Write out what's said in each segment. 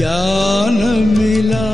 न मिला।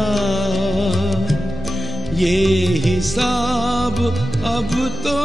ये हिसाब अब तो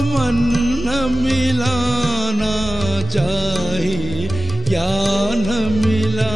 मन न मिलाना चाहे क्या मिला।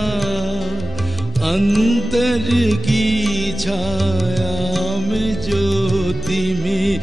अंतर की छाया में ज्योति में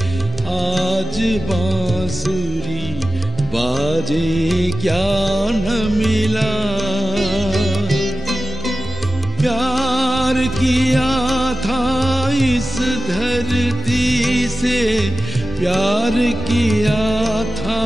आज बांसुरी, बाजे क्या मिला। प्यार किया था इस धरती से, प्यार किया था।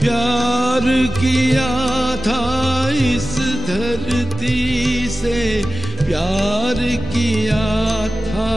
प्यार किया था इस धरती से, प्यार किया था।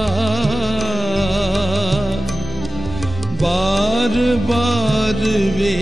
बार बार वे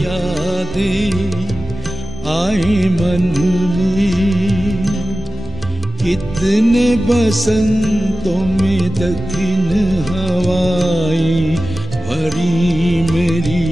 यादें आए मन कितने बसंतों में दक्षिण हवाएँ भरी मेरी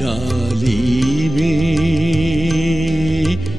डाली में।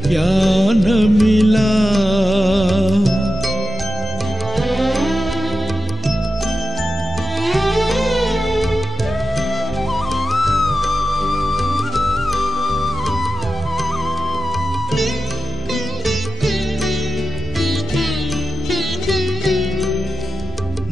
क्या न मिला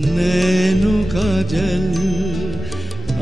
नैनों का जल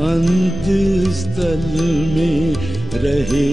अंत स्थल में रहे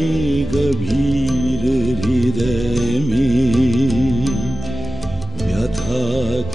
गंभीर हृदय में। व्यथा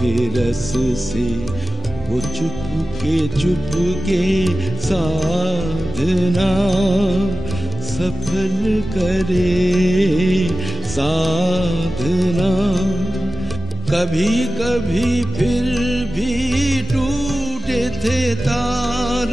के रस से वो चुपके चुपके साधना सफल करे, साधना। कभी कभी फिर भी थे तार,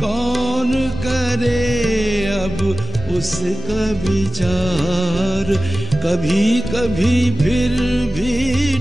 कौन करे अब उसका विचार कभी कभी फिर भी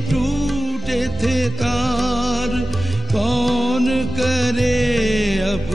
टूटे थे तार, कौन करे अब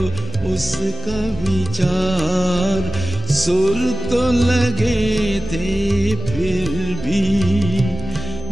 उसका विचार सुर तो लगे थे फिर भी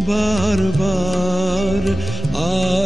बार बार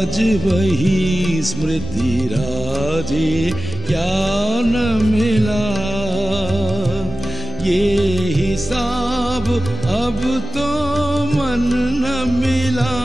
आज वही स्मृति राजे ज्ञान मिला? ये हिसाब अब तो मन न मिला।